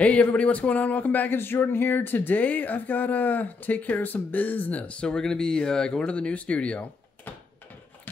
Hey everybody, what's going on? Welcome back. It's Jordan here. Today I've got to take care of some business. So we're going to be uh, going to the new studio.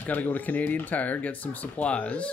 Got to go to Canadian Tire, get some supplies.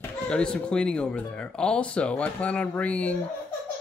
Got to do some cleaning over there. Also, I plan on bringing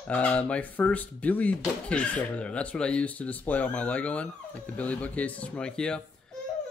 uh, my first Billy bookcase over there. That's what I use to display all my Lego in, like the Billy bookcases from Ikea.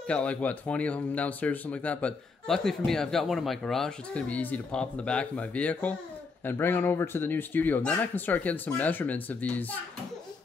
Got like, what, 20 of them downstairs or something like that. But luckily for me, I've got one in my garage. It's going to be easy to pop in the back of my vehicle and bring on over to the new studio. And then I can start getting some measurements of these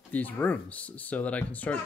these rooms so that I can start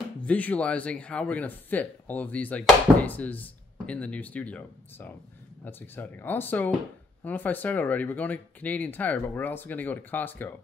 visualizing how we're gonna fit all of these like bookcases in the new studio. So that's exciting. Also, I don't know if I said already, we're going to Canadian Tire, but we're also gonna go to Costco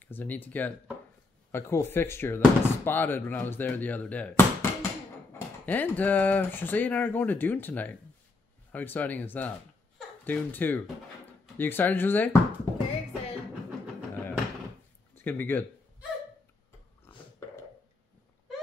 because I need to get a cool fixture that I spotted when I was there the other day. And uh, Jose and I are going to Dune tonight. How exciting is that? Dune 2. You excited, Jose? Very excited. Uh, it's gonna be good.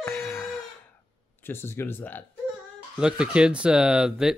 Just as good as that. Look, the kids, uh, they.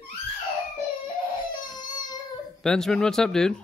Benjamin, what's up, dude?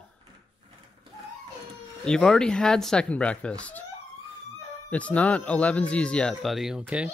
You've already had second breakfast. It's not 11sies yet, buddy, okay?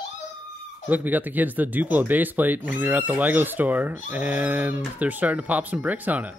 Look, we got the kids the Duplo base plate when we were at the Lego store, and they're starting to pop some bricks on it.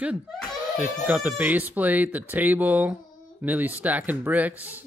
Good. They've got the base plate, the table, Millie stacking bricks.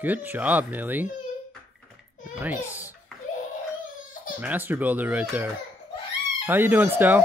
Good job, Millie. Nice. Master builder right there. How you doing, Stel?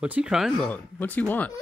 What's he crying about? What's he want?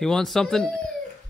He wants something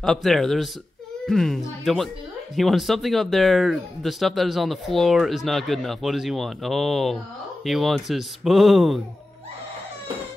up there. There's the one. He wants something up there. The stuff that is on the floor is not good enough. What does he want? Oh, he wants his spoon.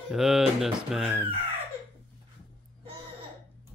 Goodness, man.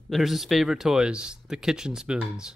There's his favorite toys, the kitchen spoons.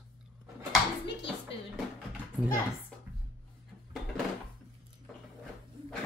It's Mickey spoon. Yeah.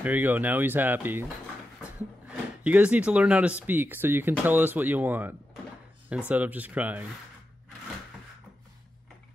There you go. Now he's happy. you guys need to learn how to speak so you can tell us what you want instead of just crying.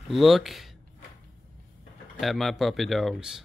Look at my puppy dogs.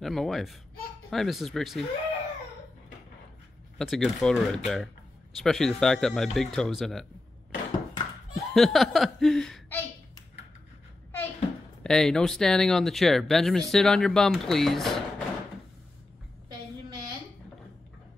And my wife. Hi, Mrs. Bricksie. That's a good photo right there. Especially the fact that my big toe's in it. Hey. Hey. Hey, no standing on the chair. Benjamin, sit on your bum, please. Benjamin.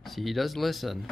See, he does listen.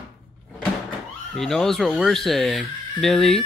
He knows what we're saying. Millie,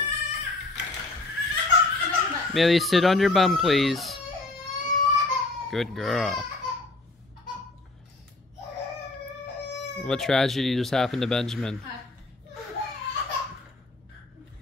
Millie, sit on your bum, please. Good girl. What tragedy just happened to Benjamin?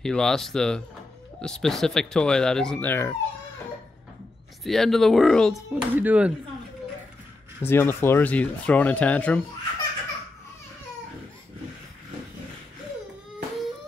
He lost the, the specific toy that isn't there. It's the end of the world. What is he doing? Is he on the floor? Is he throwing a tantrum?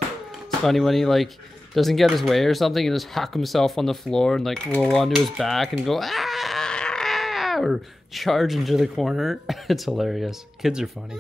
It's funny when he like doesn't get his way or something and just hack himself on the floor and like roll onto his back and go ah or charge into the corner. it's hilarious. Kids are funny.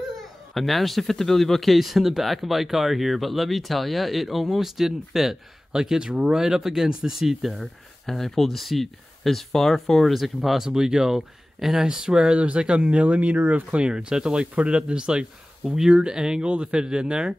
I managed to fit the Billy bookcase in the back of my car here, but let me tell you, it almost didn't fit. Like it's right up against the seat there, and I pulled the seat as far forward as it can possibly go. And I swear there's like a millimeter of clearance. I had to like put it at this like weird angle to fit it in there.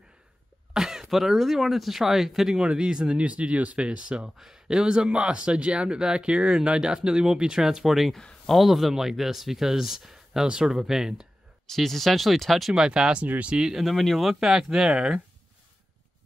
but I really wanted to try fitting one of these in the new studio space, so it was a must. I jammed it back here, and I definitely won't be transporting all of them like this because that was sort of a pain. See, it's essentially touching my passenger seat, and then when you look back there,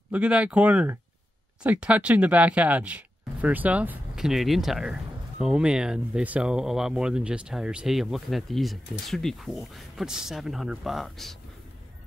look at that corner. It's like touching the back hatch. First off, Canadian Tire. Oh man, they sell a lot more than just tires. Hey, I'm looking at these like this would be cool. But 700 bucks.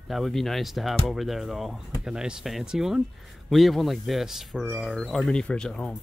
That would be nice to have over there though. Like a nice fancy one. We have one like this for our, our mini fridge at home.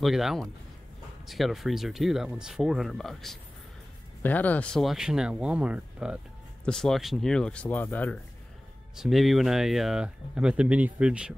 Look at that one. It's got a freezer too. That one's 400 bucks. They had a selection at Walmart, but the selection here looks a lot better. So maybe when I uh, I'm at the mini fridge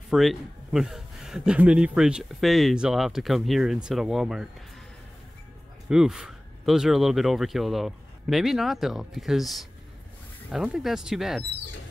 when the mini fridge phase, I'll have to come here instead of Walmart. Oof, those are a little bit overkill though. Maybe not though, because I don't think that's too bad.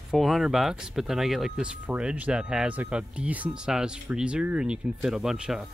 400 bucks, but then I get like this fridge that has like a decent sized freezer and you can fit a bunch of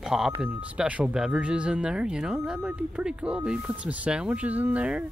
pop and special beverages in there, you know, that might be pretty cool. Maybe put some sandwiches in there,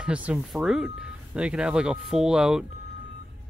some fruit. Then you can have like a full out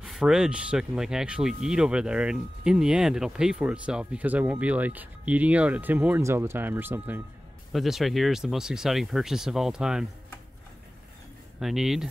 fridge so I can like actually eat over there. And in the end, it'll pay for itself because I won't be like eating out at Tim Hortons all the time or something. But this right here is the most exciting purchase of all time. I need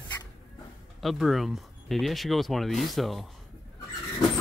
a broom. Maybe I should go with one of these though.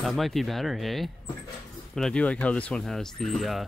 That might be better, hey? But I do like how this one has the uh,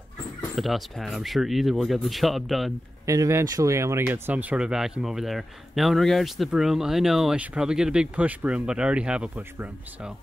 the dustpan. I'm sure either will get the job done. And eventually I'm gonna get some sort of vacuum over there. Now in regards to the broom, I know I should probably get a big push broom, but I already have a push broom, so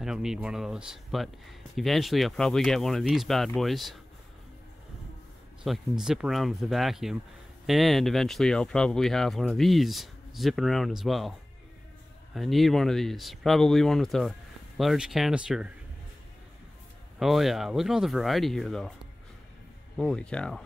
I don't need one of those. But eventually I'll probably get one of these bad boys so I can zip around with the vacuum. And eventually I'll probably have one of these zipping around as well. I need one of these. Probably one with a large canister. Oh yeah, look at all the variety here though. Holy cow.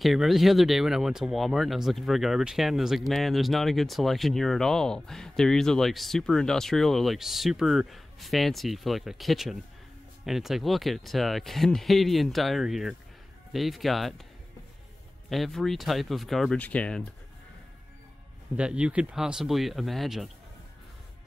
Okay, remember the other day when I went to Walmart and I was looking for a garbage can and I was like, man, there's not a good selection here at all. They're either like super industrial or like super fancy for like a kitchen. And it's like, look at uh, Canadian Tire here. They've got every type of garbage can that you could possibly imagine.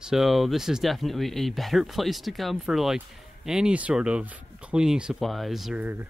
So this is definitely a better place to come for like any sort of cleaning supplies or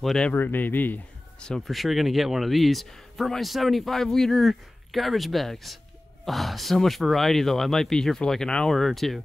whatever it may be. So I'm for sure gonna get one of these for my 75 liter garbage bags. Ah, so much variety though. I might be here for like an hour or two.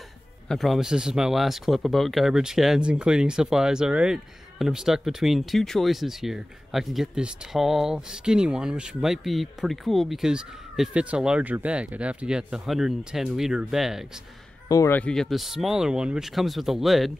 I promise this is my last clip about garbage cans and cleaning supplies, alright? And I'm stuck between two choices here. I could get this tall, skinny one, which might be pretty cool because it fits a larger bag. I'd have to get the 110 liter bags. Or I could get this smaller one, which comes with a lid.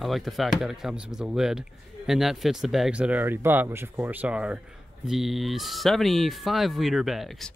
I like the fact that it comes with a lid. And that fits the bags that I already bought, which of course are the 75 liter bags.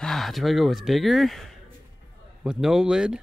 do I go with bigger? With no lid?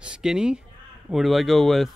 Skinny? Or do I go with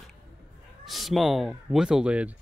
small with a lid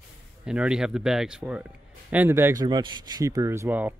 and already have the bags for it? And the bags are much cheaper as well.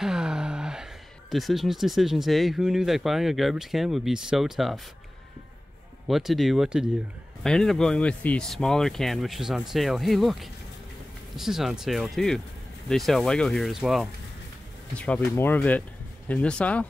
decisions, decisions, hey? Who knew that buying a garbage can would be so tough? What to do, what to do. I ended up going with the smaller can, which was on sale. Hey, look! This is on sale too. They sell Lego here as well. There's probably more of it in this aisle.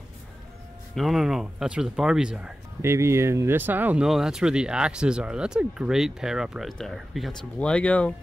No, no, no. That's where the Barbies are. Maybe in this aisle? No, that's where the axes are. That's a great pair up right there. We got some Lego.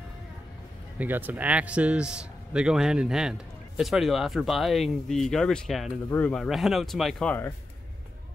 We got some axes. They go hand in hand. It's funny though, after buying the garbage can and the broom, I ran out to my car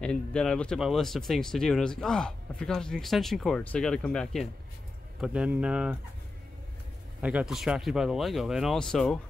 and then I looked at my list of things to do and I was like, oh, I forgot an extension cord, so I got to come back in. But then uh, I got distracted by the Lego and also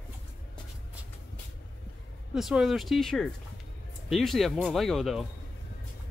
the Soilers t shirt. They usually have more Lego though.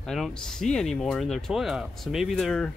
I don't see any more in their toy aisle, so maybe they're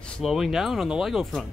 slowing down on the Lego front.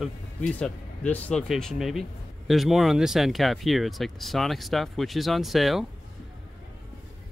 At least at this location, maybe. There's more on this end cap here. It's like the Sonic stuff, which is on sale.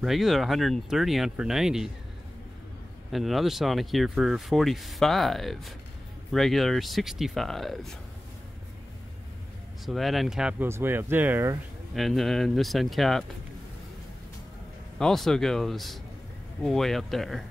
Regular 130 on for 90. And another Sonic here for 45. Regular 65. So that end cap goes way up there. And then this end cap also goes way up there.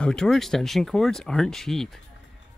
Outdoor extension cords aren't cheap.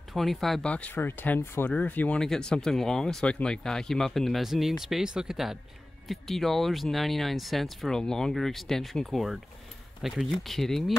25 bucks for a 10 footer if you want to get something long so I can like vacuum up in the mezzanine space. Look at that. $50.99 for a longer extension cord. Like, are you kidding me?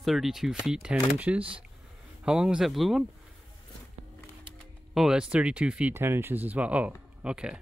32 feet 10 inches. How long was that blue one? Oh, that's 32 feet 10 inches as well. Oh, okay.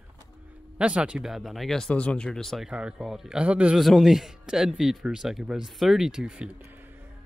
That's not too bad then. I guess those ones are just like higher quality. I thought this was only 10 feet for a second, but it's 32 feet.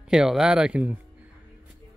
Okay, well that I can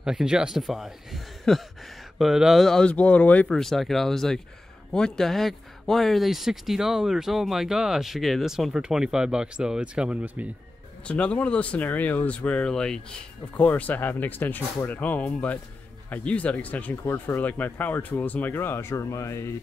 I can justify. but I, I, was blown away for a second. I was like, what the heck? Why are they $60? Oh my gosh. Okay, this one for 25 bucks though. It's coming with me. It's another one of those scenarios where like, of course I have an extension cord at home, but I use that extension cord for like my power tools in my garage or my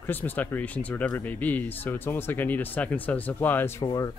Christmas decorations or whatever it may be. So it's almost like I need a second set of supplies for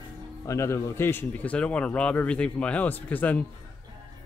another location because I don't want to rob everything from my house because then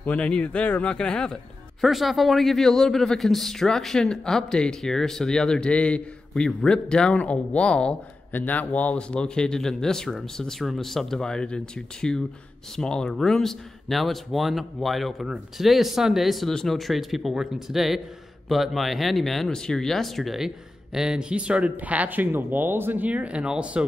when I need it there, I'm not going to have it. First off, I want to give you a little bit of a construction update here. So the other day, we ripped down a wall, and that wall was located in this room. So this room was subdivided into two smaller rooms. Now it's one wide open room. Today is Sunday, so there's no tradespeople working today, but my handyman was here yesterday, and he started patching the walls in here and also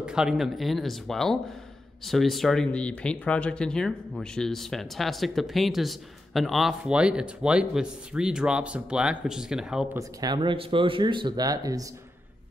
cutting them in as well. So he's starting the paint project in here, which is fantastic. The paint is an off-white. It's white with three drops of black, which is going to help with camera exposure. So that is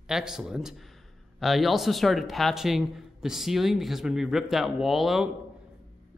excellent. Uh, he also started patching the ceiling because when we ripped that wall out,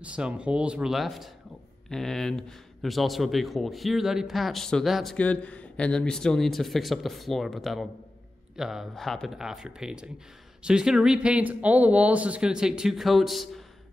some holes were left. And there's also a big hole here that he patched, so that's good. And then we still need to fix up the floor, but that'll uh, happen after painting. So he's going to repaint all the walls. It's going to take two coats.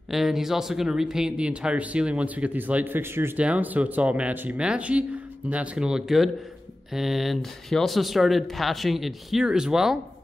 And he's also going to repaint the entire ceiling once we get these light fixtures down. So it's all matchy-matchy. And that's going to look good. And he also started patching it here as well.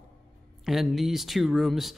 And these two rooms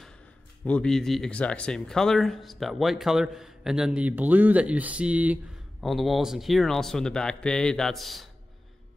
will be the exact same color, that white color. And then the blue that you see on the walls in here and also in the back bay, that's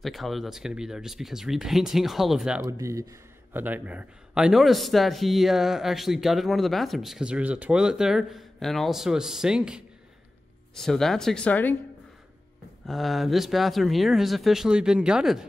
the color that's going to be there just because repainting all of that would be a nightmare. I noticed that he uh, actually gutted one of the bathrooms because there is a toilet there and also a sink. So that's exciting. Uh, this bathroom here has officially been gutted.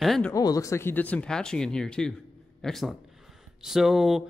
And, oh, it looks like he did some patching in here too. Excellent. So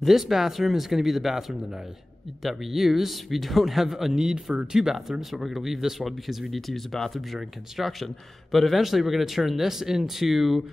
this bathroom is going to be the bathroom that I that we use. We don't have a need for two bathrooms, but we're going to leave this one because we need to use a bathroom during construction. But eventually, we're going to turn this into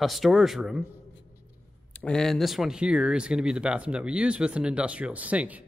a storage room. And this one here is going to be the bathroom that we use with an industrial sink.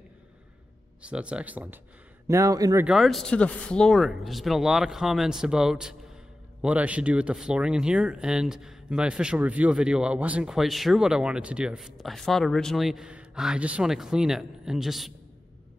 So that's excellent. Now, in regards to the flooring, there's been a lot of comments about what I should do with the flooring in here. And in my official review video, I wasn't quite sure what I wanted to do. I thought originally ah, I just want to clean it and just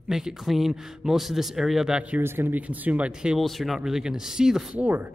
make it clean. Most of this area back here is going to be consumed by tables, so you're not really going to see the floor.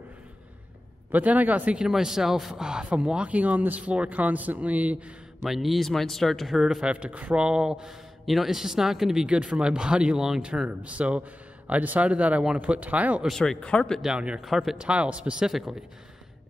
But then I got thinking to myself, oh, if I'm walking on this floor constantly, my knees might start to hurt if I have to crawl. You know, it's just not going to be good for my body long term. So I decided that I want to put tile, or sorry, carpet down here, carpet tile specifically.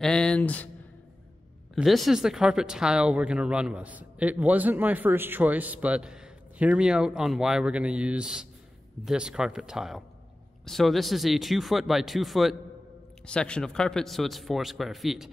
And this is the carpet tile we're going to run with. It wasn't my first choice, but hear me out on why we're going to use this carpet tile. So this is a two foot by two foot section of carpet, so it's four square feet.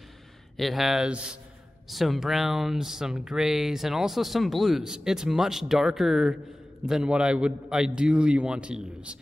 It has some browns, some grays, and also some blues. It's much darker than what I would ideally want to use.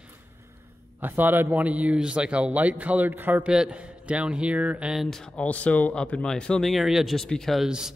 I thought I'd want to use like a light colored carpet down here and also up in my filming area just because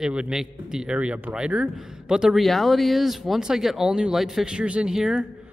it would make the area brighter. But the reality is, once I get all new light fixtures in here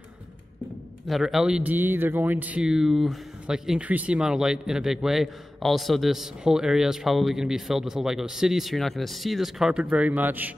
that are LED, they're going to like increase the amount of light in a big way. Also, this whole area is probably going to be filled with a Lego city, so you're not going to see this carpet very much.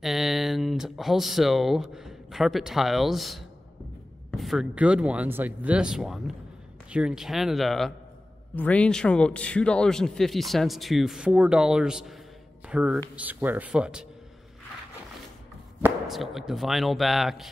And also, carpet tiles for good ones like this one here in Canada range from about $2.50 to $4 per square foot. It's got like the vinyl back,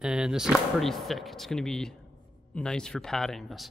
and this is pretty thick. It's going to be nice for padding this.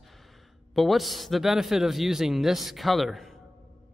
But what's the benefit of using this color?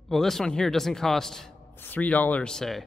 Well, this one here doesn't cost $3, say.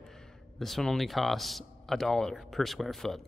This one only costs a dollar per square foot.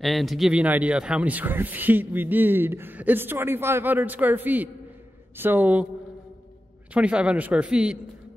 And to give you an idea of how many square feet we need, it's 2,500 square feet. So 2,500 square feet,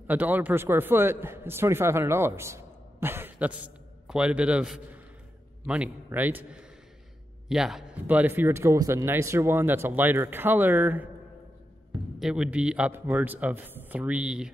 a dollar per square foot, it's $2,500. That's quite a bit of money, right? Yeah, but if you were to go with a nicer one that's a lighter color, it would be upwards of $3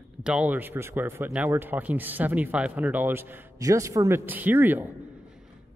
per square foot. Now we're talking $7,500 just for material,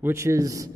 which is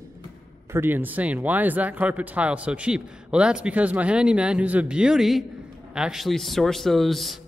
pretty insane. Why is that carpet tile so cheap? Well, that's because my handyman, who's a beauty, actually sourced those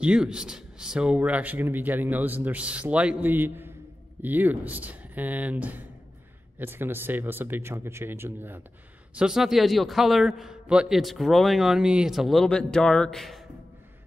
used. So we're actually going to be getting those, and they're slightly used. And it's going to save us a big chunk of change in the end. So it's not the ideal color, but it's growing on me. It's a little bit dark,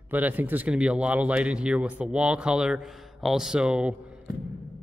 but I think there's going to be a lot of light in here with the wall color, also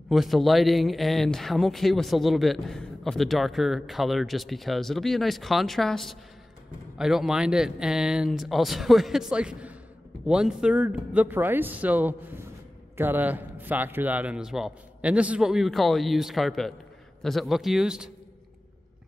with the lighting, and I'm okay with a little bit of the darker color just because it'll be a nice contrast. I don't mind it. And also, it's like one third the price, so gotta factor that in as well. And this is what we would call a used carpet. Does it look used?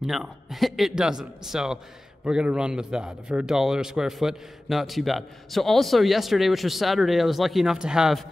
No, it doesn't. So we're going to run with that. For a dollar a square foot, not too bad. So, also yesterday, which was Saturday, I was lucky enough to have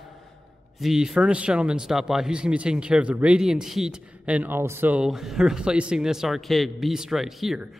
the furnace gentleman stopped by who's going to be taking care of the radiant heat and also replacing this archaic beast right here.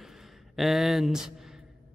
And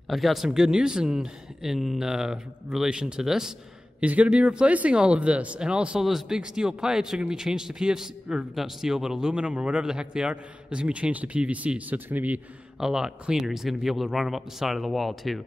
I've got some good news in, in uh, relation to this. He's going to be replacing all of this. And also, those big steel pipes are going to be changed to PFC, or not steel, but aluminum or whatever the heck they are, is going to be changed to PVC. So it's going to be a lot cleaner. He's going to be able to run them up the side of the wall, too.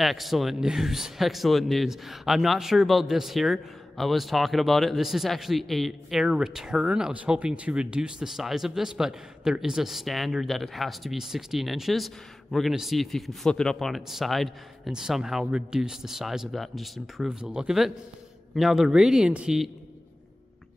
Excellent news. Excellent news. I'm not sure about this here. I was talking about it. This is actually a air return. I was hoping to reduce the size of this, but there is a standard that it has to be 16 inches. We're going to see if you can flip it up on its side and somehow reduce the size of that and just improve the look of it. Now, the radiant heat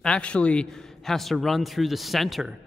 actually has to run through the center.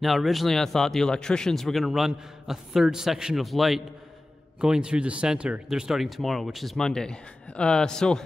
Now, originally I thought the electricians were going to run a third section of light going through the center. They're starting tomorrow, which is Monday. Uh, so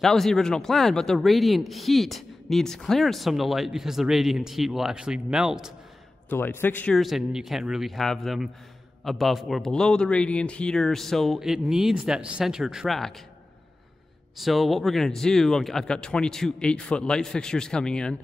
that was the original plan, but the radiant heat needs clearance from the light because the radiant heat will actually melt the light fixtures and you can't really have them above or below the radiant heater, so it needs that center track. So what we're going to do, I've got 22 8-foot light fixtures coming in.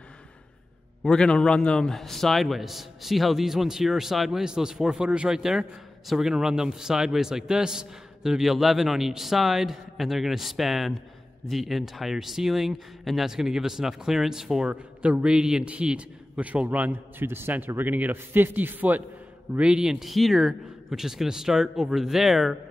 We're going to run them sideways. See how these ones here are sideways, those 4-footers right there? So we're going to run them sideways like this. There'll be 11 on each side, and they're going to span the entire ceiling, and that's going to give us enough clearance for the radiant heat, which will run through the center. We're going to get a 50 foot radiant heater, which is going to start over there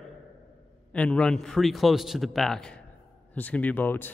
and run pretty close to the back. There's going to be about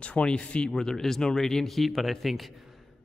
20 feet where there is no radiant heat, but I think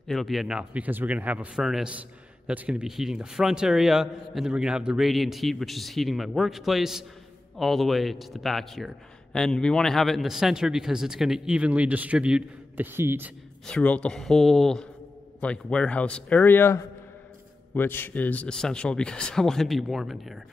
it'll be enough because we're going to have a furnace that's going to be heating the front area, and then we're going to have the radiant heat, which is heating my workplace, all the way to the back here. And we want to have it in the center because it's going to evenly distribute the heat throughout the whole like warehouse area, which is essential because I want to be warm in here.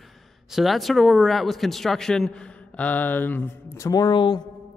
So that's sort of where we're at with construction. Um, tomorrow,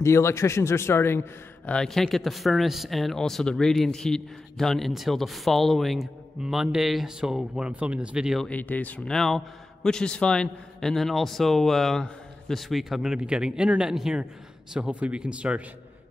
the electricians are starting. Uh, I can't get the furnace and also the radiant heat done until the following Monday. So when I'm filming this video, eight days from now, which is fine. And then also, uh, this week I'm going to be getting internet in here, so hopefully we can start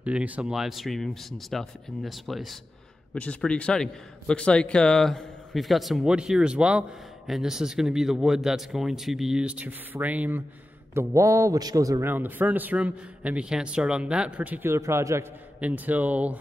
doing some live streamings and stuff in this place, which is pretty exciting. Looks like uh, we've got some wood here as well, and this is going to be the wood that's going to be used to frame the wall, which goes around the furnace room, and we can't start on that particular project until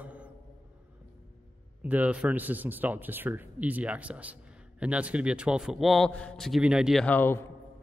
the furnace is installed, just for easy access. And that's going to be a 12 foot wall. To give you an idea how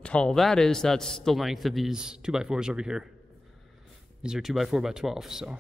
tall that is, that's the length of these 2x4s over here. These are 2x4 by 12, so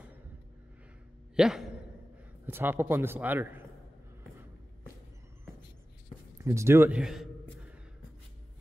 yeah, let's hop up on this ladder. Let's do it here.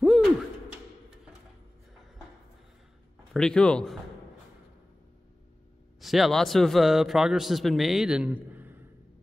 Woo! Pretty cool. So yeah, lots of uh, progress has been made, and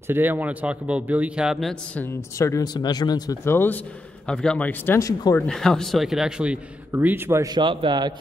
today I want to talk about Billy cabinets and start doing some measurements with those. I've got my extension cord now so I could actually reach my shop back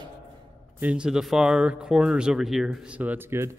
into the far corners over here, so that's good.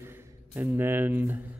And then,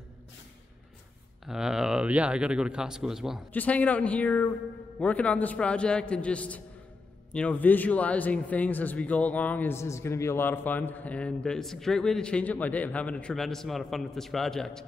uh, yeah, I got to go to Costco as well. Just hanging out in here, working on this project, and just, you know, visualizing things as we go along is, is going to be a lot of fun. And it's a great way to change up my day. I'm having a tremendous amount of fun with this project.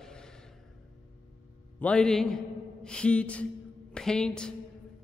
Lighting, heat, paint,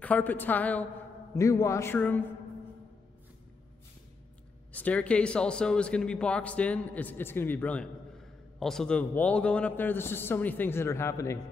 carpet tile, new washroom. Staircase also is going to be boxed in. It's, it's going to be brilliant. Also, the wall going up there, there's just so many things that are happening.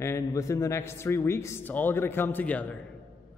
And within the next three weeks, it's all going to come together.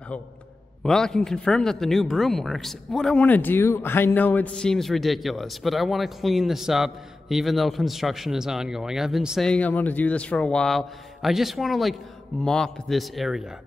I hope. Well, I can confirm that the new broom works. What I want to do, I know it seems ridiculous, but I want to clean this up even though construction is ongoing. I've been saying I'm going to do this for a while. I just want to like mop this area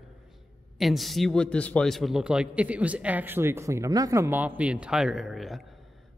and see what this place would look like if it was actually clean. I'm not going to mop the entire area,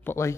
but like,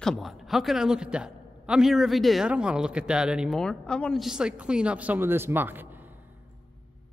come on, how can I look at that? I'm here every day. I don't want to look at that anymore. I want to just like clean up some of this muck.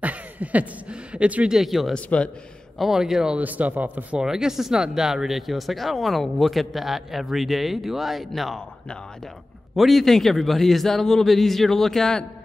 it's it's ridiculous, but I want to get all this stuff off the floor. I guess it's not that ridiculous. Like I don't want to look at that every day, do I? No, no, I don't. What do you think, everybody? Is that a little bit easier to look at?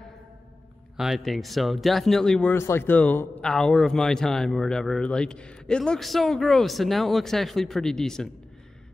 I think so. Definitely worth like the hour of my time or whatever. Like it looks so gross and now it looks actually pretty decent.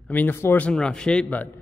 I mean the floor's in rough shape, but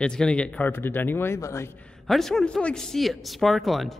it's gonna get carpeted anyway. But like I just wanted to like see it sparkling.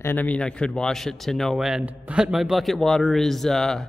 And I mean, I could wash it to no end, but my bucket water is uh,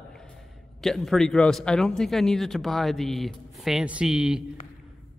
getting pretty gross. I don't think I needed to buy the fancy,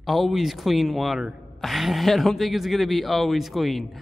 always clean water. I don't think it's gonna be always clean.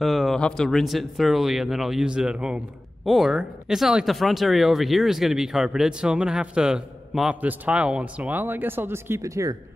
Uh, I'll have to rinse it thoroughly and then I'll use it at home. Or it's not like the front area over here is gonna be carpeted, so I'm gonna have to mop this tile once in a while. I guess I'll just keep it here.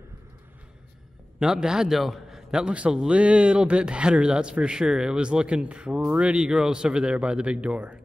Not bad though. That looks a little bit better, that's for sure. It was looking pretty gross over there by the big door.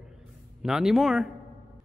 Not anymore.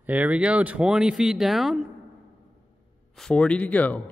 There we go, 20 feet down, 40 to go.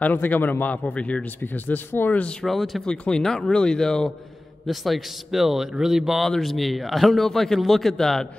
I don't think I'm gonna mop over here just because this floor is relatively clean. Not really though. This like spill, it really bothers me. I don't know if I can look at that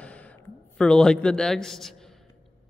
for like the next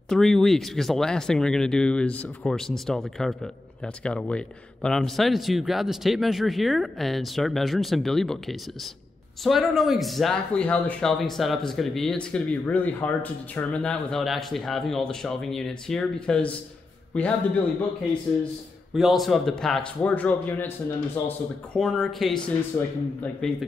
three weeks because the last thing we're gonna do is, of course, install the carpet. That's gotta wait. But I'm excited to grab this tape measure here and start measuring some Billy bookcases. So I don't know exactly how the shelving setup is going to be. It's going to be really hard to determine that without actually having all the shelving units here because we have the Billy bookcases, we also have the PAX wardrobe units, and then there's also the corner cases, so I can like make the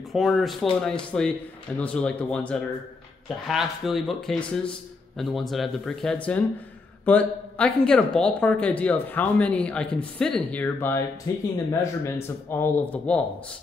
corners flow nicely, and those are like the ones that are the half Billy bookcases and the ones that have the BrickHeadz in. But I can get a ballpark idea of how many I can fit in here by taking the measurements of all of the walls.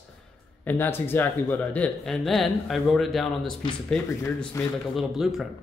And that's exactly what I did. And then I wrote it down on this piece of paper here, just made like a little blueprint.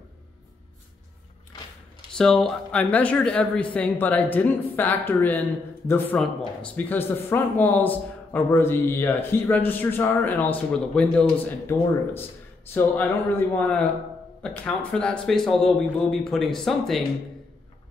So I measured everything, but I didn't factor in the front walls because the front walls are where the uh, heat registers are and also where the windows and door is. So I don't really want to account for that space, although we will be putting something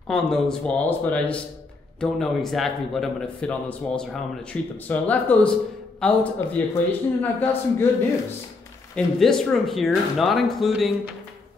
on those walls, but I just don't know exactly what I'm going to fit on those walls or how I'm going to treat them. So I left those out of the equation, and I've got some good news. In this room here, not including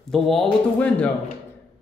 the wall with the window,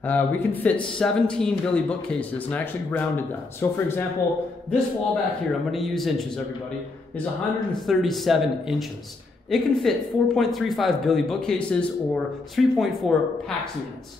uh, we can fit 17 Billy bookcases, and I actually rounded that. So for example, this wall back here, I'm going to use inches, everybody, is 137 inches. It can fit 4.35 Billy bookcases or 3.4 PAX units.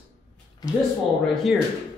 This wall right here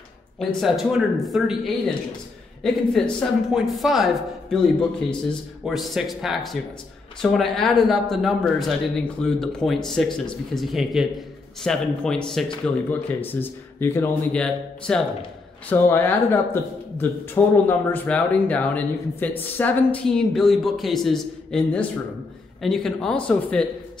it's uh, 238 inches. It can fit 7.5 Billy bookcases or six PAX units. So when I added up the numbers, I didn't include the 0.6s because you can't get 7.6 Billy bookcases. You can only get seven. So I added up the, the total numbers routing down and you can fit 17 Billy bookcases in this room. And you can also fit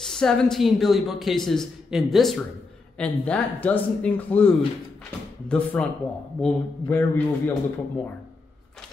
17 Billy bookcases in this room. And that doesn't include the front wall, where we will be able to put more.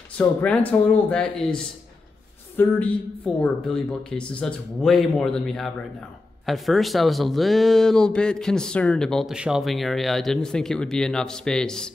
So grand total, that is 34 Billy bookcases. That's way more than we have right now. At first, I was a little bit concerned about the shelving area. I didn't think it would be enough space.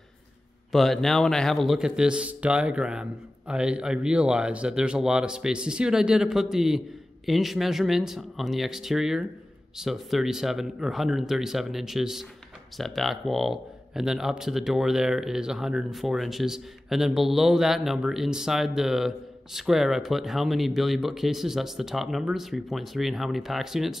But now when I have a look at this diagram, I, I realize that there's a lot of space. You see what I did? I put the inch measurement on the exterior. So 37 or 137 inches is that back wall and then up to the door there is 104 inches. And then below that number, inside the square, I put how many Billy bookcases, that's the top number, 3.3, and how many PAX units,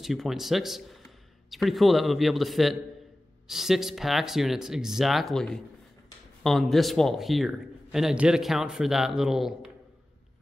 2.6. It's pretty cool that we'll be able to fit six PAX units exactly on this wall here. And I did account for that little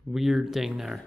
weird thing there.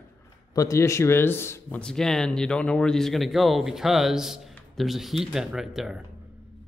But the issue is, once again, you don't know where these are going to go because there's a heat vent right there.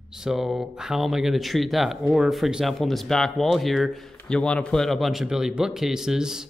So how am I going to treat that? Or for example, in this back wall here, you'll want to put a bunch of Billy bookcases.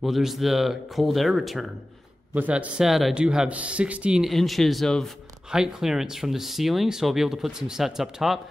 Well, there's the cold air return. With that said, I do have 16 inches of height clearance from the ceiling, so I'll be able to put some sets up top.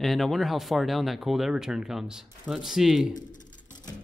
And I wonder how far down that cold air return comes. Let's see.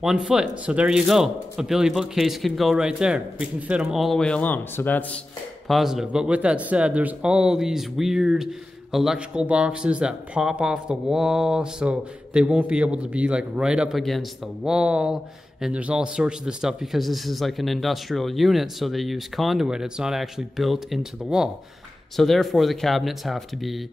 One foot. So there you go. A Billy bookcase can go right there. We can fit them all the way along. So that's positive. But with that said, there's all these weird electrical boxes that pop off the wall so they won't be able to be like right up against the wall. And there's all sorts of this stuff because this is like an industrial unit so they use conduit. It's not actually built into the wall. So therefore the cabinets have to be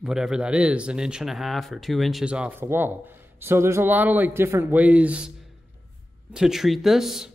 whatever that is an inch and a half or two inches off the wall. So there's a lot of like different ways to treat this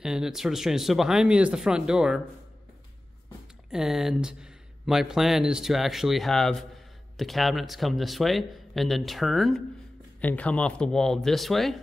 and it's sort of strange. So behind me is the front door and my plan is to actually have the cabinets come this way and then turn and come off the wall this way.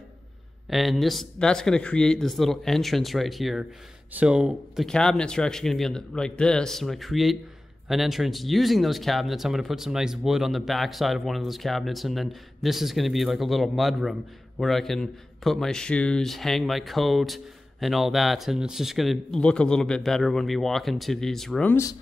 And this that's going to create this little entrance right here. So the cabinets are actually going to be on the, like this. I'm going to create an entrance using those cabinets. I'm going to put some nice wood on the back side of one of those cabinets, and then this is going to be like a little mud room where I can put my shoes, hang my coat, and all that. And it's just going to look a little bit better when we walk into these rooms.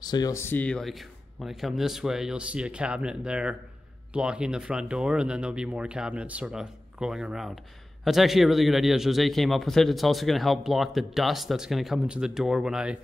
So you'll see like when I come this way, you'll see a cabinet there blocking the front door, and then there'll be more cabinets sort of going around. That's actually a really good idea. Jose came up with it. It's also going to help block the dust that's going to come into the door when I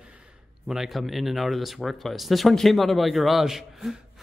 when I come in and out of this workplace. This one came out of my garage.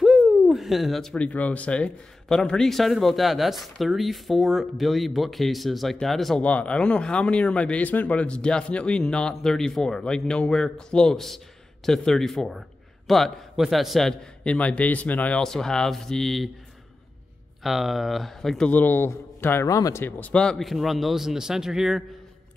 Woo! that's pretty gross, eh? But I'm pretty excited about that. That's 34 Billy bookcases. Like that is a lot. I don't know how many are in my basement, but it's definitely not 34. Like nowhere close to 34. But with that said, in my basement I also have the uh, like the little diorama tables. But we can run those in the center here.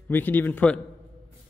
We can even put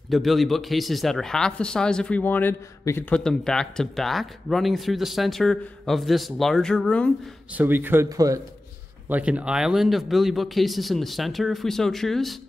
the Billy bookcases that are half the size if we wanted. We could put them back to back running through the center of this larger room. So we could put like an island of Billy bookcases in the center if we so choose.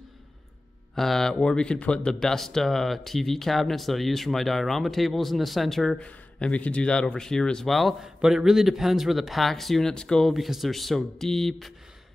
Uh, or we could put the BESTÅ uh, TV cabinets that I use for my diorama tables in the center and we could do that over here as well. But it really depends where the PAX units go because they're so deep.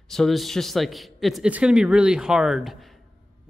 So there's just like, it's, it's going to be really hard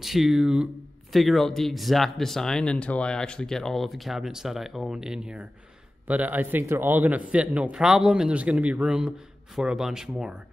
to figure out the exact design until I actually get all of the cabinets that I own in here. But I think they're all going to fit no problem, and there's going to be room for a bunch more.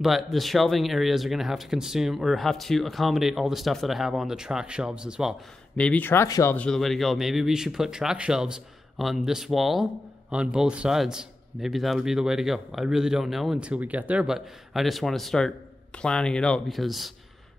But the shelving areas are going to have to consume or have to accommodate all the stuff that I have on the track shelves as well. Maybe track shelves are the way to go. Maybe we should put track shelves on this wall on both sides. Maybe that'll be the way to go. I really don't know until we get there, but I just want to start planning it out because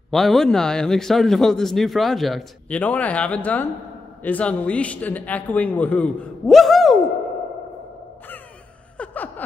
why wouldn't I? I'm excited about this new project. You know what I haven't done? Is unleashed an echoing woohoo. Woohoo!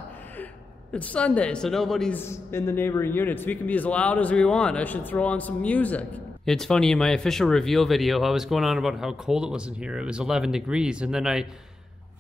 it's Sunday, so nobody's in the neighboring units. We can be as loud as we want. I should throw on some music. It's funny, in my official reveal video, I was going on about how cold it was in here. It was 11 degrees, and then I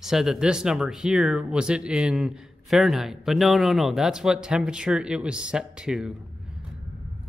said that this number here was it in Fahrenheit. But no, no, no, that's what temperature it was set to.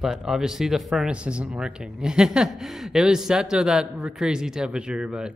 But obviously the furnace isn't working. it was set to that crazy temperature, but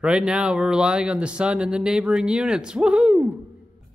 right now we're relying on the sun and the neighboring units. Woohoo!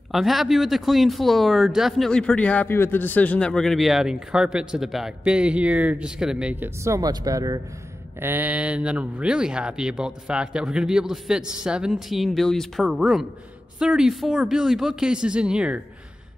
I'm happy with the clean floor. Definitely pretty happy with the decision that we're going to be adding carpet to the back bay here. Just going to make it so much better. And then I'm really happy about the fact that we're going to be able to fit 17 Billies per room. 34 Billy bookcases in here.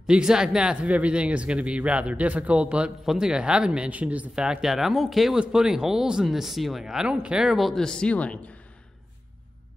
The exact math of everything is going to be rather difficult, but one thing I haven't mentioned is the fact that I'm okay with putting holes in this ceiling. I don't care about this ceiling.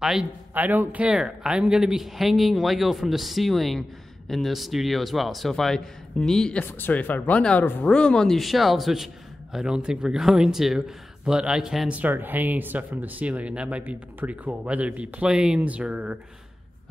I I don't care. I'm going to be hanging Lego from the ceiling in this studio as well. So if I need if sorry, if I run out of room on these shelves, which I don't think we're going to, but I can start hanging stuff from the ceiling, and that might be pretty cool, whether it be planes or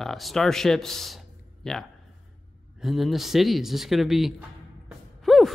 uh, starships. Yeah. And then the city is just going to be, whew,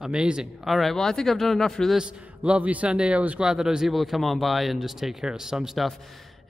amazing. All right, well, I think I've done enough for this lovely Sunday. I was glad that I was able to come on by and just take care of some stuff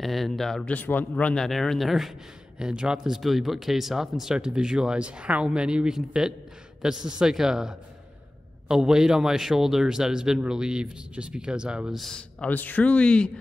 and uh, just run, run that errand there and drop this Billy bookcase off and start to visualize how many we can fit. That's just like a a weight on my shoulders that has been relieved just because I was I was truly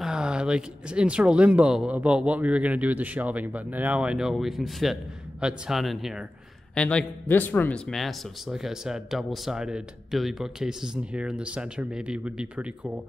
uh, like in sort of limbo about what we were going to do with the shelving, but now I know we can fit a ton in here. And like this room is massive, so like I said, double-sided Billy bookcases in here in the center maybe would be pretty cool.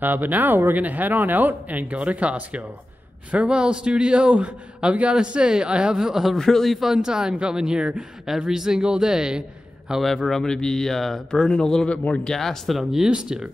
Uh, but now we're gonna head on out and go to Costco. Farewell, studio. I've got to say, I have a really fun time coming here every single day. However, I'm going to be uh, burning a little bit more gas than I'm used to.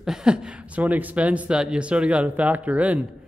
so, an expense that you sort of got to factor in.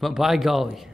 But by golly,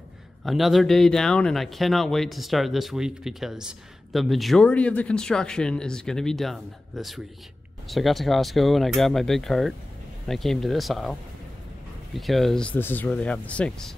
another day down, and I cannot wait to start this week because the majority of the construction is going to be done this week. So, I got to Costco and I grabbed my big cart and I came to this aisle because this is where they have the sinks.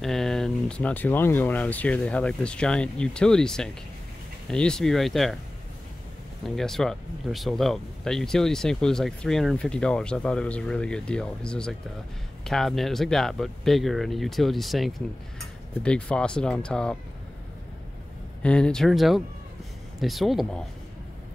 And not too long ago when I was here, they had like this giant utility sink. And it used to be right there. And guess what? They're sold out. That utility sink was like $350. I thought it was a really good deal because it was like the cabinet, it was like that, but bigger and a utility sink and the big faucet on top. And it turns out they sold them all.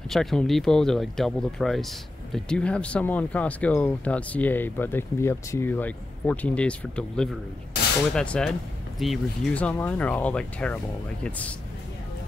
I checked Home Depot, they're like double the price. They do have some on Costco.ca, but they can be up to like 14 days for delivery. But with that said, the reviews online are all like terrible. Like it's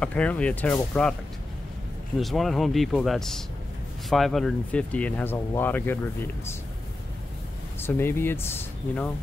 apparently a terrible product. And there's one at Home Depot that's 550 and has a lot of good reviews. So maybe it's, you know,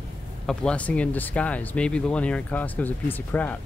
a blessing in disguise. Maybe the one here at Costco is a piece of crap.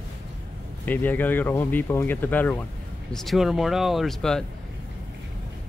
Maybe I gotta go to Home Depot and get the better one. It's 200 more dollars, but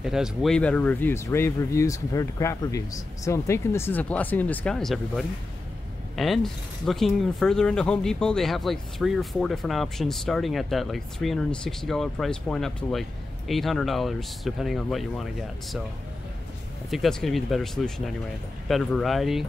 it has way better reviews, rave reviews compared to crap reviews. So I'm thinking this is a blessing in disguise, everybody. And looking even further into Home Depot, they have like three or four different options starting at that like $360 price point up to like $800 depending on what you want to get. So I think that's going to be the better solution anyway. Better variety,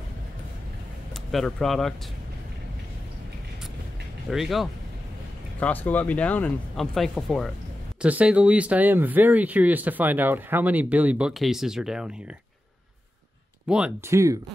better product. There you go. Costco let me down and I'm thankful for it. To say the least, I am very curious to find out how many Billy bookcases are down here. One, two,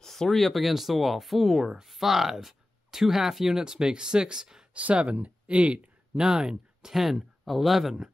three up against the wall, four, five, two half units make six, seven, eight, nine, ten, eleven.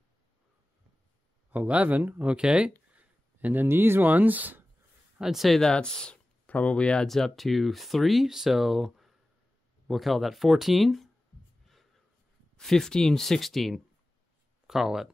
Eleven, okay. And then these ones, I'd say that's probably adds up to three, so we'll call that 14. 15, 16 call it.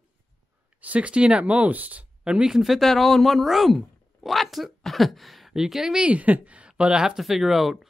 16 at most. And we can fit that all in one room. What? Are you kidding me? but I have to figure out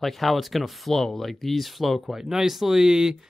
like how it's going to flow. Like these flow quite nicely.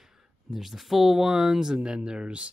There's the full ones and then there's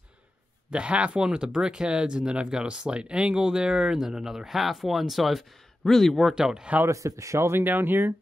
the half one with the BrickHeadz and then I've got a slight angle there and then another half one. So I've really worked out how to fit the shelving down here.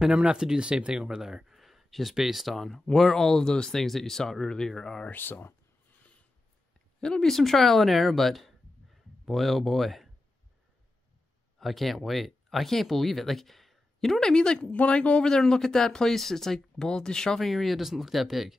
And I'm going to have to do the same thing over there just based on where all of those things that you saw earlier are. So It'll be some trial and error, but boy, oh boy. I can't wait. I can't believe it. Like, you know what I mean? Like, when I go over there and look at that place, it's like, well, the shelving area doesn't look that big.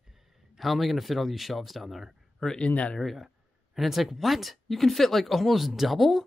How am I going to fit all these shelves down there or in that area? And it's like, what? You can fit like almost double?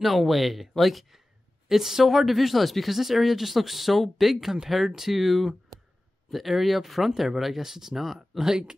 No way. Like, it's so hard to visualize because this area just looks so big compared to the area up front there, but I guess it's not. Like,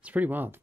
it's pretty wild.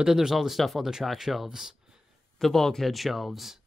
But then there's all the stuff on the track shelves, the bulkhead shelves,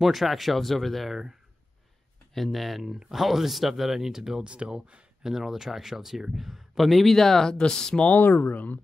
more track shelves over there, and then all of the stuff that I need to build still, and then all the track shelves here. But maybe the the smaller room,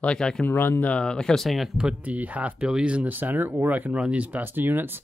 like I can run the like I was saying, I can put the half billies in the center, or I can run these BESTÅ units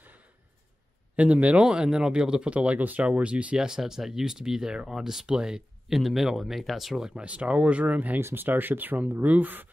in the middle, and then I'll be able to put the Lego Star Wars UCS sets that used to be there on display in the middle and make that sort of like my Star Wars room, hang some starships from the roof,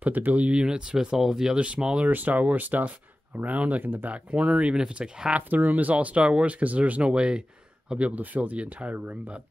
put the Billy units with all of the other smaller Star Wars stuff around, like in the back corner, even if it's like half the room is all Star Wars, because there's no way I'll be able to fill the entire room. But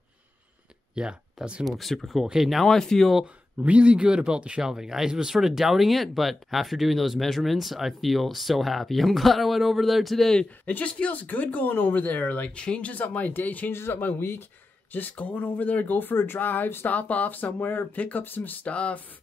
yeah, that's gonna look super cool. Okay, now I feel really good about the shelving. I was sort of doubting it, but after doing those measurements, I feel so happy. I'm glad I went over there today. It just feels good going over there. Like changes up my day, changes up my week. Just going over there, go for a drive, stop off somewhere, pick up some stuff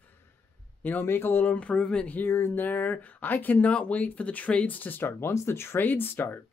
you know, make a little improvement here and there. I cannot wait for the trades to start. Once the trades start,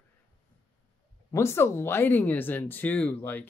once the lighting is in too, like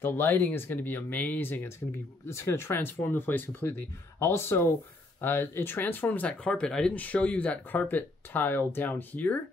the lighting is going to be amazing. It's going to be, it's going to transform the place completely. Also, uh, it transforms that carpet. I didn't show you that carpet tile down here,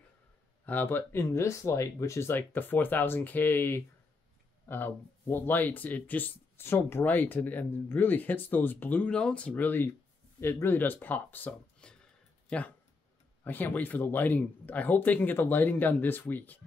uh, but in this light, which is like the 4000K uh, light, it just so bright and, and really hits those blue notes and really it really does pop. So, yeah, I can't wait for the lighting. I hope they can get the lighting done this week.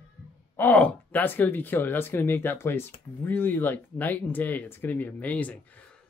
Oh, that's gonna be killer. That's gonna make that place really like night and day. It's gonna be amazing.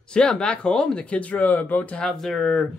So yeah, I'm back home, and the kids are about to have their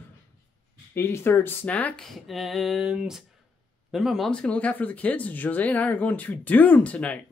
83rd snack, and then my mom's gonna look after the kids. Jose and I are going to Dune tonight.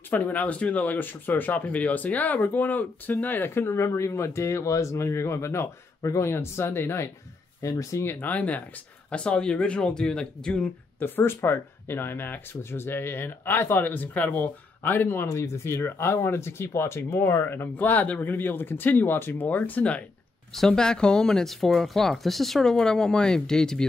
It's funny when I was doing the Lego sort of shopping video, I was saying, "Yeah, we're going out tonight." I couldn't remember even what day it was and when we were going, but no, we're going on Sunday night, and we're seeing it in IMAX. I saw the original Dune, like Dune, the first part in IMAX with Jose, and I thought it was incredible. I didn't want to leave the theater. I wanted to keep watching more, and I'm glad that we're going to be able to continue watching more tonight. So I'm back home, and it's four o'clock. This is sort of what I want my day to be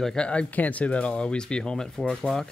like. I, I can't say that I'll always be home at four o'clock,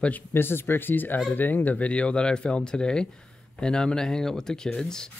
but Mrs. Bricksie's editing the video that I filmed today, and I'm going to hang out with the kids.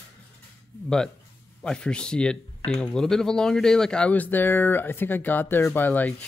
But I foresee it being a little bit of a longer day. Like I was there, I think I got there by like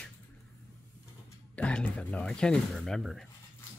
I don't even know. I can't even remember.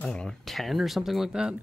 I don't know, 10 or something like that.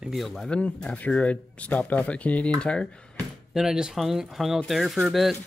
Maybe 11 after I stopped off at Canadian Tire. Then I just hung hung out there for a bit.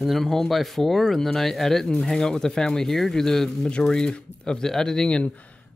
And then I'm home by 4 and then I edit and hang out with the family here, do the majority of the editing and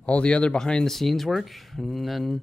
all the other behind the scenes work and then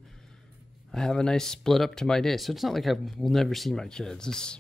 I have a nice split up to my day. So it's not like I will never see my kids. It's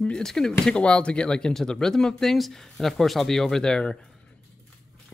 it's going to take a while to get like into the rhythm of things and of course I'll be over there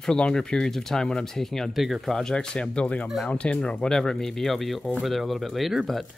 for longer periods of time when I'm taking on bigger projects, say I'm building a mountain or whatever it may be, I'll be over there a little bit later. But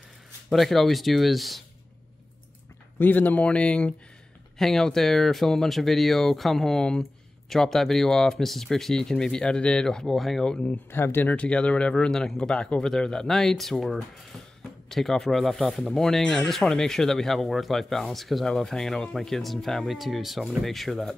what I could always do is leave in the morning, hang out there, film a bunch of video, come home, drop that video off. Mrs. Bricksie can maybe edit it. We'll hang out and have dinner together, whatever, and then I can go back over there that night or take off where I left off in the morning. I just want to make sure that we have a work-life balance because I love hanging out with my kids and family too. So I'm going to make sure that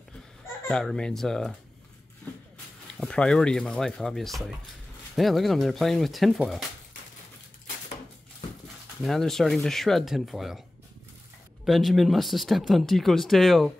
that remains a a priority in my life, obviously. Yeah, look at them. They're playing with tinfoil. Now they're starting to shred tinfoil. Benjamin must have stepped on Tico's tail.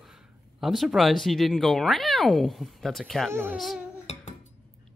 I'm surprised he didn't go row. That's a cat noise.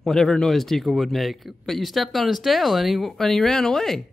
Whatever noise Tico would make. But you stepped on his tail and he and he ran away.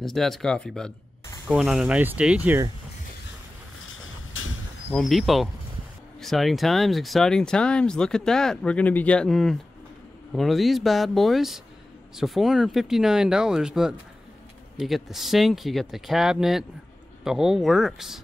His dad's coffee, bud. Going on a nice date here. Home Depot. Exciting times, exciting times. Look at that. We're going to be getting one of these bad boys. So $459, but you get the sink, you get the cabinet, the whole works.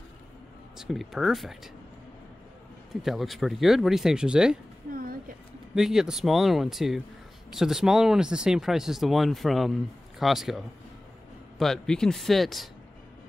It's going to be perfect. I think that looks pretty good. What do you think, Jose? No, I like it. We can get the smaller one too. So the smaller one is the same price as the one from Costco. But we can fit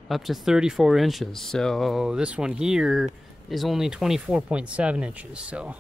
up to 34 inches. So this one here is only 24.7 inches. So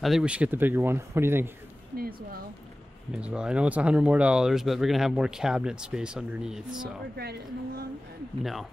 I think we should get the bigger one. What do you think? May as well. May as well. I know it's a hundred more dollars, but we're gonna have more cabinet space underneath. I So regret it in the long run. no.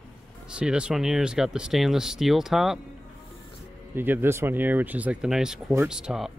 See this one here has got the stainless steel top. You get this one here, which is like the nice quartz top.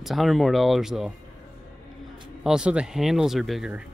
It's a hundred more dollars though. Also the handles are bigger.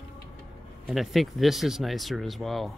And I think this is nicer as well.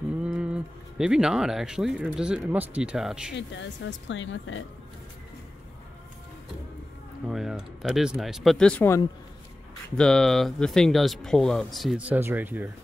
Hmm, maybe not actually. Or does it it must detach. It does. I was playing with it. Oh yeah, that is nice. But this one, the the thing does pull out. See, it says right here,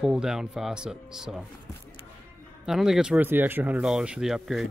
pull down faucet. So I don't think it's worth the extra hundred dollars for the upgrade.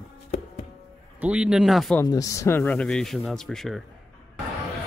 Bleeding enough on this uh, renovation, that's for sure.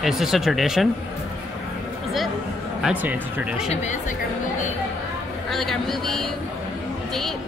Is this a tradition? It? I'd say it's a Kind of is like our movie, or like our movie date.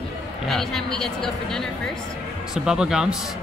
Yeah. Anytime we get to go for dinner first. So Bubba Gumps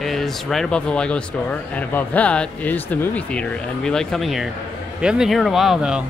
is right above the Lego store, and above that is the movie theater, and we like coming here. We haven't been here in a while though.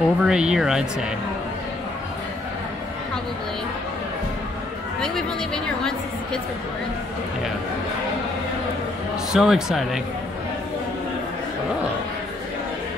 Over a year, I'd say. Probably. I think we've only been here once since the kids were born. Yeah. So exciting.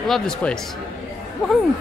Love this place. Woohoo!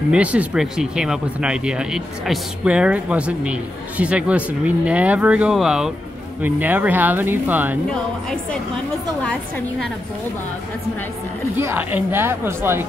Mrs. Bricksie came up with an idea. It, I swear it wasn't me. She's like, listen, we never go out. We never have any fun. No, I said, when was the last time you had a bulldog? That's what I said. Yeah, and that was like,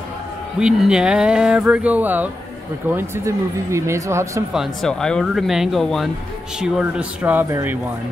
we never go out. We're going to the movie. We may as well have some fun. So I ordered a mango one. She ordered a strawberry one.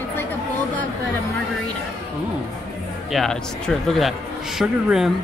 It's like a bulldog, but a margarita. Ooh. Yeah, it's true. Look at that. Sugar rim.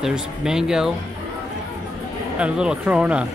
There's mango. And a little Corona.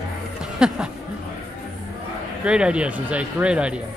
Great idea, Jose. Great idea.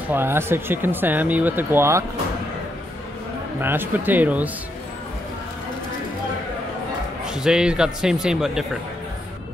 Classic chicken sammy with the guac. Mashed potatoes. Jose's got the same, same, but different.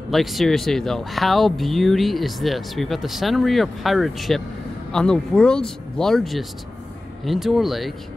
Like, seriously, though, how beauty is this? We've got the Santa Maria pirate ship on the world's largest indoor lake.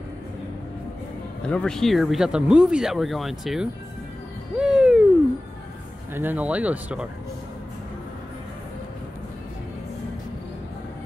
And over here, we got the movie that we're going to. Woo! And then the Lego store.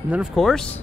And then, of course,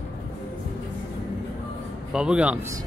Bubba Gumps.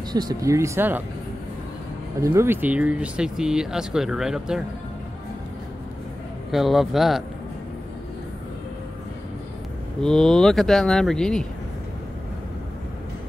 It's just a beauty setup. At the movie theater, you just take the escalator right up there. Gotta love that. Look at that Lamborghini.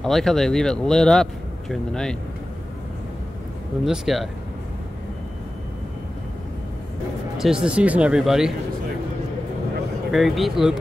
I like how they leave it lit up during the night. Than this guy. Tis the season, everybody. Very beat loop.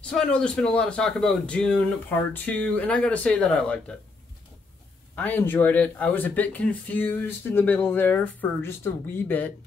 So I know there's been a lot of talk about Dune Part 2, and I gotta say that I liked it. I enjoyed it. I was a bit confused in the middle there for just a wee bit,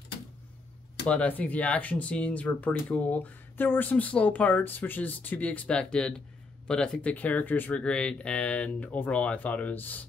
but I think the action scenes were pretty cool. There were some slow parts, which is to be expected, but I think the characters were great, and overall, I thought it was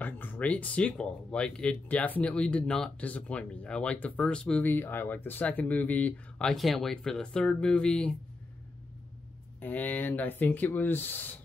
a great sequel. Like, it definitely did not disappoint me. I liked the first movie, I liked the second movie, I can't wait for the third movie, and I think it was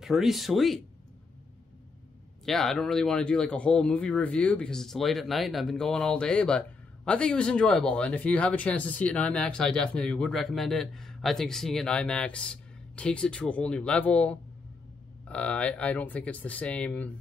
pretty sweet yeah, I don't really want to do like a whole movie review because it's late at night and I've been going all day, but I think it was enjoyable. And if you have a chance to see it in IMAX, I definitely would recommend it. I think seeing it in IMAX takes it to a whole new level. Uh, I, I don't think it's the same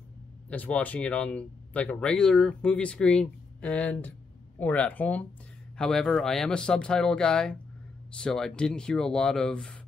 as watching it on like a regular movie screen and or at home. However, I am a subtitle guy, so I didn't hear a lot of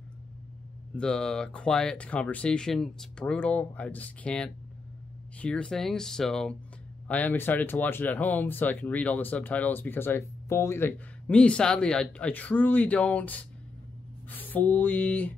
the quiet conversation. It's brutal. I just can't hear things. So I am excited to watch it at home so I can read all the subtitles because I fully like me sadly I I truly don't fully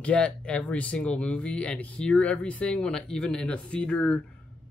get every single movie and hear everything when I even in a theater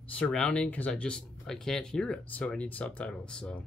surrounding because I just I can't hear it so I need subtitles so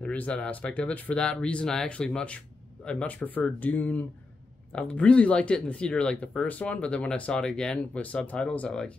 there is that aspect of it. For that reason I actually much I much prefer Dune. I really liked it in the theater like the first one but then when I saw it again with subtitles I like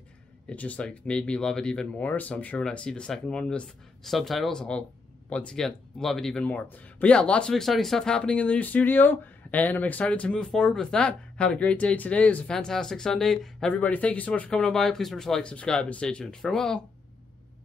it just like made me love it even more. So I'm sure when I see the second one with subtitles, I'll once again love it even more. But yeah, lots of exciting stuff happening in the new studio, and I'm excited to move forward with that. Had a great day today. It was a fantastic Sunday. Everybody, thank you so much for coming on by. Please remember to like, subscribe, and stay tuned. Farewell.